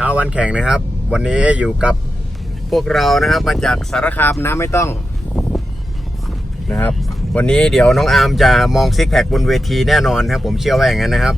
เช้าวันแข่งนะครับ วันนี้อยู่กับพวกเรานะครับมาจากสารคามนะไม่ต้องนะครับ วันนี้เดี๋ยวน้องอาร์มจะมองซิกแพคบนเวทีแน่นอนครับ ผมเชื่อว่าอย่างนั้นนะครับ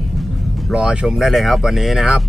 รอชมได้เลยครับวันนี้นะครับ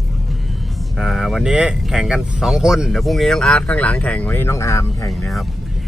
อ่าวันนี้แข่งกัน 2 คนเดี๋ยวพรุ่งนี้น้องอาร์ตข้างหลังแข่งวันนี้น้องอาร์มแข่งนะครับ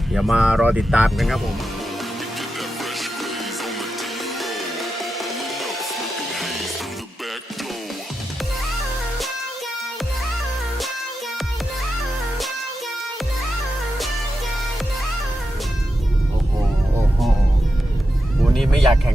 เดี๋ยวมารอติดตามกันครับผม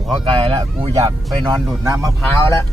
ไม่อยากแข่งเพราะไกลแล้วกูอยากไปนอนดูดน้ำมะพร้าวแล้ว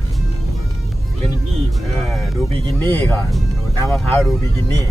เป็นนี่เออดูบิกินี่ก่อนดูดน้ำมะพร้าวดูบิกินี่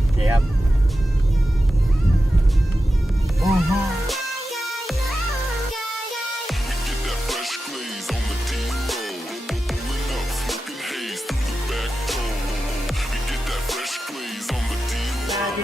โอเคครับ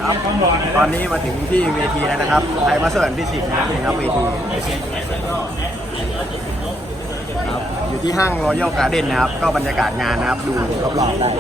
ครับตอนนี้มาถึงที่เวทีแล้วนะครับไทยมาเสวิร์พิสิกส์นะครับนี่ครับเวทีครับอยู่ที่ห้างรอยัลการ์เด้นนะครับ ก็บรรยากาศงานนะครับ ดูรอบๆได้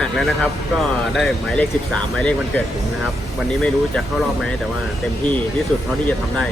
หนักแล้วนะครับ ก็ได้หมายเลข 13 หมายเลขวันเกิดผมนะครับ วันนี้ไม่รู้จะเข้ารอบไหมแต่ว่าเต็มที่ที่สุดเท่าที่จะทำได้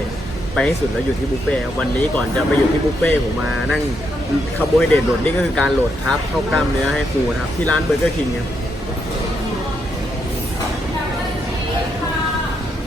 ไปให้สุดแล้วอยู่ที่บุฟเฟ่วันนี้ก่อนจะไปอยู่ที่บุฟเฟ่ผมมานั่งคาร์โบไฮเดรตโหลดนี่ก็คือการโหลดครับเข้ากล้ามเนื้อให้ฟูนะครับ ที่ร้านเบอร์เกอร์คิงครับ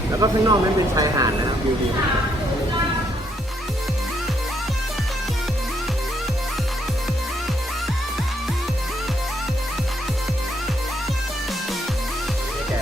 แล้วก็ข้างนอกนั้นเป็นชายหาดนะครับวิวดี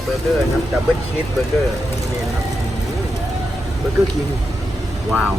บอร์เกอร์นะครับดับเบิลชีสเบอร์เกอร์นี่นะครับอืมเบอร์เกอร์คิงว้าว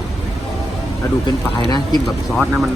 ถ้าดูเป็นปลายนะจิ้มกับซอสนะมัน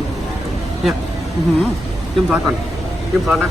เนี่ยอื้อหือจิ้มซอสก่อนจิ้มซอสนะ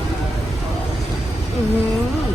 อือหือ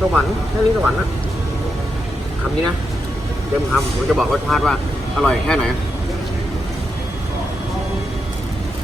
สวรรค์แค่นี้สวรรค์นะคำนี้นะเต็มคำผมจะบอกรสชาติว่าอร่อยแค่ไหน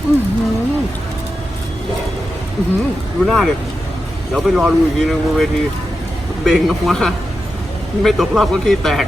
อือหืออือหือดูหน้าเดี๋ยวเดี๋ยวไปรอดูอีกทีนึงบนเวที เบ่งออกมา ไม่ตกรอบก็ขี้แตก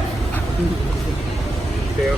เดี๋ยว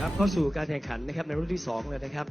ครับเข้าสู่การแข่งขันนะครับในรุ่นที่ 2 เลยนะครับ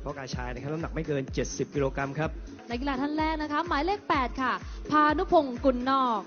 เพราะกายชายนะครับน้ำหนักไม่เกิน 70 กิโลกรัมครับนักกีฬาท่านแรกนะคะ หมายเลข 8 ค่ะ พานุพงศ์กุลนอก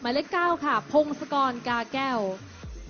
หมายเลข 9 ค่ะ พงศกรกาแก้ว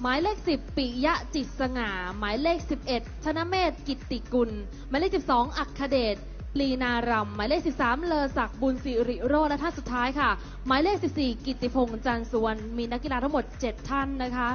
หมายเลข 10 ปิยะจิตสง่า หมายเลข 11ธนเมธกิตติกุล หมายเลข 12 อัคเดชป ลีนารำหมายเลข 13 เลอศักดิ์บุญสิริโรจน์และท่านสุดท้ายค่ะ หมายเลข 14 กิติพงษ์จันทร์สุวรรณมีนักกีฬาทั้งหมด 7 ท่านนะคะ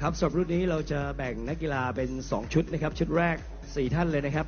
ครับสำหรับรุ่นนี้เราจะแบ่งนักกีฬาเป็น 2 ชุดนะครับ ชุดแรก 4 ท่านเลยนะครับ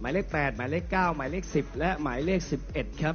หมายเลข 8 หมายเลข 9 หมายเลข 10 และหมายเลข 11 ครับ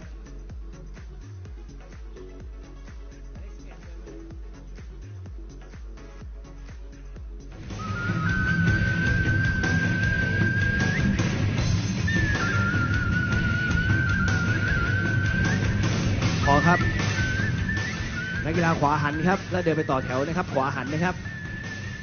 นักกีฬาขวาหันครับ แล้วเดินไปต่อแถวนะครับ ขวาหันนะครับ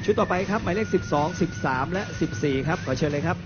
ชุดต่อไปครับ หมายเลข 12 13 และ 14 ครับขอเชิญเลยครับ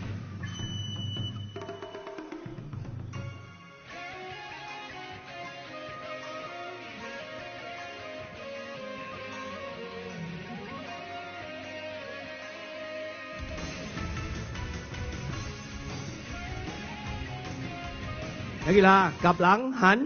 นักกีฬากลับหลังหัน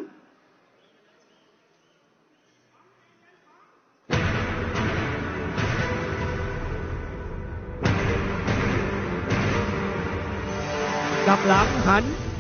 ลับหลังหัน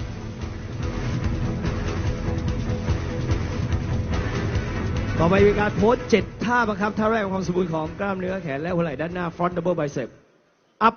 ต่อไปเป็นการโพสเจ็ดท่าบังคับท่าแรกของความสมบูรณ์ของกล้ามเนื้อแขนและหัวไหล่ด้านหน้า front double bicep up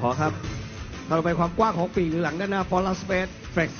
พอครับ ต่อไปความกว้างของปีกหรือหลังด้านหน้า front last space flex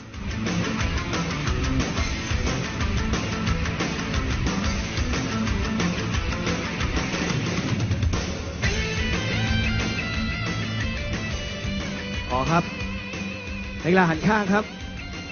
กีฬาหันข้างครับ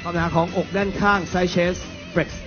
ความหนาของอกด้านข้างไซเชสเบรกส์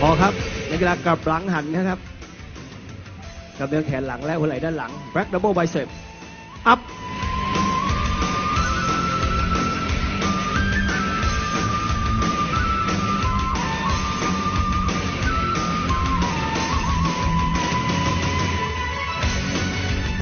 พอครับในกีฬากลับหลังหันนะครับกับเนื้อแขนหลังและหัวไหล่ด้านหลังแบล็กดับเบิลไบเซ็ปอัพ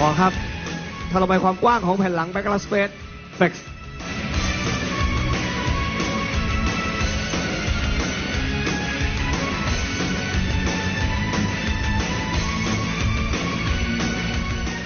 อครับถ้าเราไปความกว้างของแผ่นหลัง back glass space flex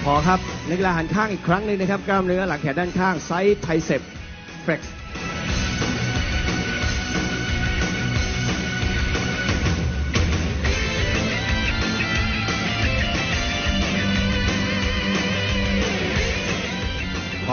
พอครับนักกีฬาหันข้างอีกครั้งหนึงนะครับ กล้ามเนื้อหลังแขนด้านข้างไซส์ไทเซปเฟล็กซ์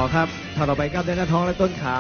อครับถ้าเราไปกล้ามเนื้อหน้าท้องและต้นขา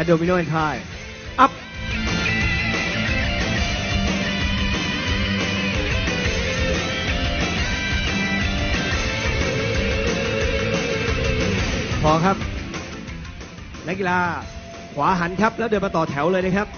abdominal and thigh up พอครับ นักกีฬาขวาหันครับ แล้วเดินมาต่อแถวเลยนะครับ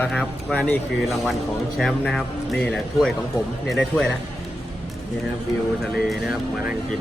แล้วครับ ว่านี่คือรางวัลของแชมป์นะครับ นี่แหละถ้วยของผมเนี่ยได้ถ้วยแล้วนี่นะครับวิวทะเลนะครับมานั่งกิน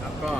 ครับก็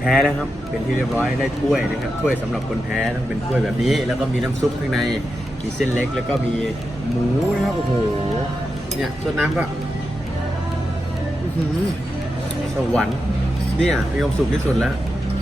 แพ้แล้วครับ เป็นที่เรียบร้อยได้ถ้วยนะครับถ้วยสำหรับคนแพ้ต้องเป็นถ้วยแบบนี้ แล้วก็มีน้ำซุปข้างในมีเส้นเล็ก แล้วก็มีหมูนะครับโอ้โหเนี่ยส่วนน้ำก็หือสวรรค์เนี่ยมีความสุขที่สุดแล้ว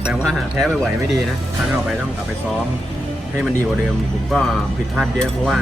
แต่ว่าแพ้ไปไหวไม่ดีนะครั้งต่อไปต้องกลับไปซ้อมให้มันดีกว่าเดิมผมก็ผิดพลาดเยอะเพราะว่า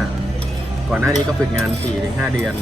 ก่อนหน้านี้ก็ฝึกงาน 4-5 เดือน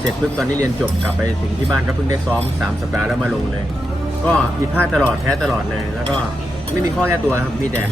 เสร็จปุ๊บตอนนี้เรียนจบกลับไปถึงที่บ้านก็เพิ่งได้ซ้อม 3 สัปดาห์แล้วมาลงเลย ก็ผิดพลาดตลอดแพ้ตลอดเลย แล้วก็ไม่มีข้อแก้ตัวครับมีแต่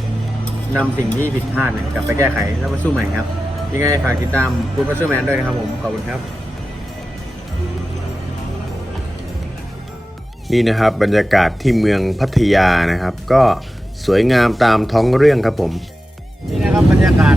นำสิ่งที่ผิดพลาดเนี่ยกลับไปแก้ไขแล้วมาสู้ใหม่ครับยังไงฝากติดตามคุณพัชเซอร์แมนด้วยนะครับผมขอบคุณครับ นี่นะครับบรรยากาศที่เมืองพัทยานะครับ ก็สวยงามตามท้องเรื่องครับผม นี่นะครับบรรยากาศ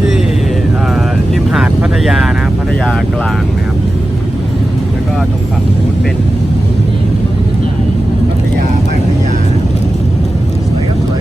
ที่ริมหาดพัทยานะครับพัทยากลางนะครับ แล้วก็ตรงฝั่งนู้นเป็นพัทยาบ้านพัทยาสวยครับสวย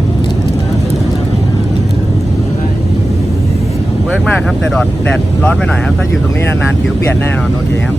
เวิร์กมากครับแต่ดอดแดดร้อนไปหน่อยครับ ถ้าอยู่ตรงนี้นานๆผิวเปลี่ยนแน่นอนโอเคครับ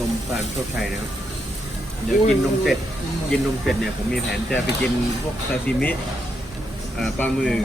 นี่ครับนมปลาโชคชัยนะครับเดี๋ยวกินนมเสร็จ กินนมเสร็จเนี่ยผมมีแผนจะไปกินพวกซาซิมิเอ่อปลาหมึก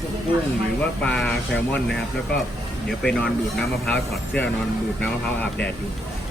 พวกกุ้งหรือว่าปลาแซลมอนนะครับ แล้วก็เดี๋ยวไปนอนดูดน้ำมะพร้าวถอดเสื้อนอนดูดน้ำมะพร้าวอาบแดดอยู่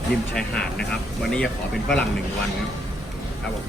ริมชายหาดนะครับ วันนี้จะขอเป็นฝรั่งหนึ่งวันนะครับครับผม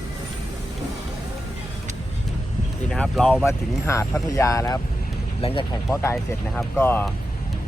นี่นะครับ เรามาถึงหาดพัทยาแล้วครับ หลังจากแข่งเพาะกายเสร็จนะครับ ก็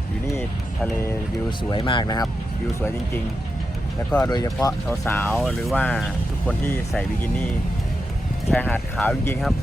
อยู่นี่ทะเลวิวสวยมากนะครับวิวสวยจริง ๆ แล้วก็โดยเฉพาะสาวๆหรือว่าทุกคนที่ใส่บิกินี่ชายหาดขาวจริงๆครับ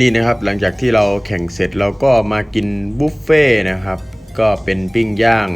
นี่นะครับหลังจากที่เราแข่งเสร็จเราก็มากินบุฟเฟ่ต์นะครับ ก็เป็นปิ้งย่าง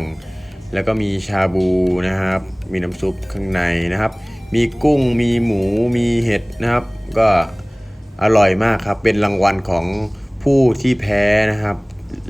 แล้วก็มีชาบูนะครับ มีน้ำซุปข้างในนะครับ มีกุ้งมีหมูมีเห็ดนะครับ ก็อร่อยมากครับ เป็นรางวัลของผู้ที่แพ้นะครับ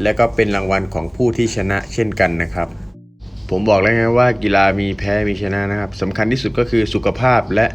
และก็เป็นรางวัลของผู้ที่ชนะเช่นกันนะครับ ผมบอกแล้วไงว่ากีฬามีแพ้มีชนะนะครับสำคัญที่สุดก็คือสุขภาพและ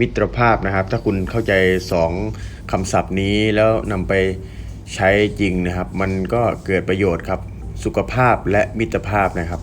มิตรภาพนะครับ ถ้าคุณเข้าใจ 2คำศัพท์นี้แล้วนำไปใช้จริงนะครับ มันก็เกิดประโยชน์ครับ สุขภาพและมิตรภาพนะครับ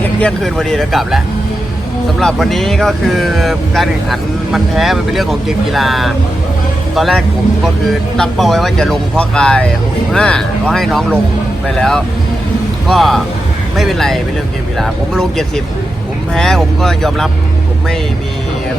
ที่ยงเที่ยงคืนพอดีแล้วกลับแล้วสำหรับวันนี้ก็คือการแข่งขันมันแพ้มันเป็นเรื่องของเกมกีฬา ตอนแรกผมก็คือตั้งเป้าไว้ว่าจะลงเพราะกาย65ก็ให้น้องลงไปแล้ว ก็ไม่เป็นไรเป็นเรื่องเกมกีฬา ผมลง 70 ผมแพ้ผมก็ยอมรับ ผมไม่มี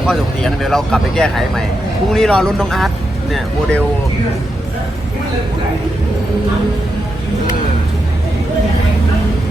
ข้อถกเถียงเดี๋ยวเรากลับไปแก้ไขใหม่พรุ่งนี้รอรุ่นน้องอาร์ตเนี่ยโมเดล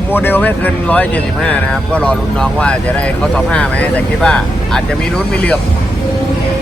โมเดลไม่เกิน 175 นะครับ ก็รอลุ้นน้องว่าจะได้เขาท็อป5ไหมแต่คิดว่าอาจจะมีลุ้นมีเหลือบ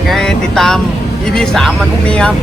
ไงติดตาม EP 3มันพรุ่งนี้ครับ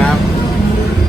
ครับ